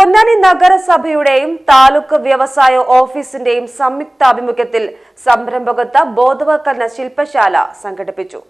പൊന്നാനി നഗരസഭയുടെയും താലൂക്ക് വ്യവസായ ഓഫീസിന്റെയും സംയുക്താഭിമുഖ്യത്തിൽ സംരംഭകത്വ ബോധവൽക്കരണ ശില്പശാല സംഘടിപ്പിച്ചു.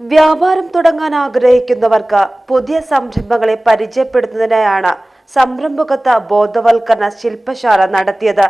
വ്യാപാരം തുടങ്ങാൻ ആഗ്രഹിക്കുന്നവർക്ക് പുതിയ സംരംഭങ്ങളെ പരിചയപ്പെടുത്തുന്നതിനായാണ് സംരംഭകത്വ ബോധവൽക്കരണ ശില്പശാല നടത്തിയത്.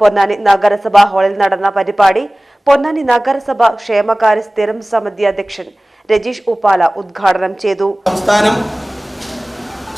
പൊന്നാനി നഗരസഭാ ഹാളിൽ നടന്ന പരിപാടി പൊന്നാനി നഗരസഭ ക്ഷേമകാര്യ സ്ഥിരം സമിതി അധ്യക്ഷൻ രജീഷ് ഉപ്പാല ഉദ്ഘാടനം ചെയ്തു. സംസ്ഥാനം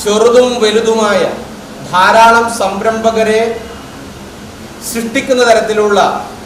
ചെറുതും വലുതുമായ ധാരാളം സംരംഭകരെ സൃഷ്ടിക്കുന്ന തരത്തിലുള്ള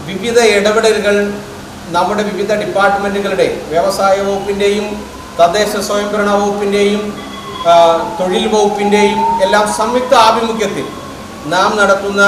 വിവിധ ഇടപെടലുകൾ നമ്മുടെ വിവിധ ഡിപ്പാർട്ട്മെന്റുകളുടെ വ്യവസായ വകുപ്പിന്റെയും തദ്ദേശ സ്വയംഭരണ വകുപ്പിന്റെയും തൊഴിൽ വകുപ്പിന്റെയും എല്ലാം സംയുക്ത ആഭിമുഖ്യത്തിൽ നാം നടത്തുന്ന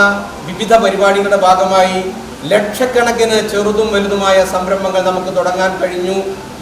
വിവിധ പരിപാടികളുടെ ഭാഗമായി ലക്ഷക്കണക്കിന് ചെറുതും വലുതുമായ സംരംഭങ്ങൾ നമുക്ക് തുടങ്ങാൻ കഴിഞ്ഞു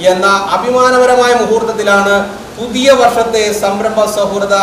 എന്ന അഭിമാനപരമായ മുഹൂർത്തത്തിലാണ് പുതിയ വർഷത്തെ സംരംഭ സൗഹൃദ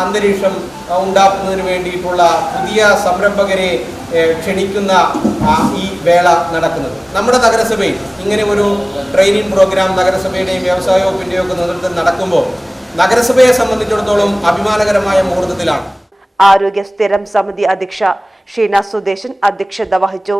അന്തരീക്ഷം ഉണ്ടാക്കുന്നതിന് വേണ്ടിയിട്ടുള്ള പുതിയ സംരംഭകരെ ക്ഷണിക്കുന്ന ഈ വേള നടക്കുന്നത്. നമ്മുടെ നഗരസഭയിൽ ഇങ്ങനെ ഒരു ട്രെയിനിങ് പ്രോഗ്രാം നഗരസഭയുടെയും വ്യവസായ വകുപ്പിന്റെയും ഒക്കെ നേതൃത്വത്തിൽ നടക്കുമ്പോൾ നഗരസഭയെ സംബന്ധിച്ചിടത്തോളം അഭിമാനകരമായ മുഹൂർത്തത്തിലാണ്. ആരോഗ്യ സ്ഥിരം സമിതി അധ്യക്ഷ ഷീന സുദേശൻ അധ്യക്ഷത വഹിച്ചു.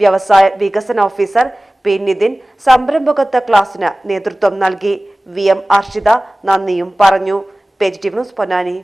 വ്യവസായ വികസന ഓഫീസർ പി നിതിൻ സംരംഭകത്വ ക്ലാസിന് നേതൃത്വം നൽകി. വി എം അർഷിത നന്ദിയും പറഞ്ഞു. ന്യൂസ് പൊന്നാനി.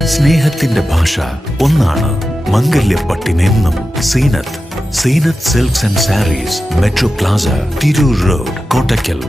സ്നേഹത്തിന്റെ ഭാഷ ഒന്നാണ് മംഗല്യപ്പട്ടിനെന്നും Seenath. Seenath silks and sarees metro plaza Tirur road Kottakkal.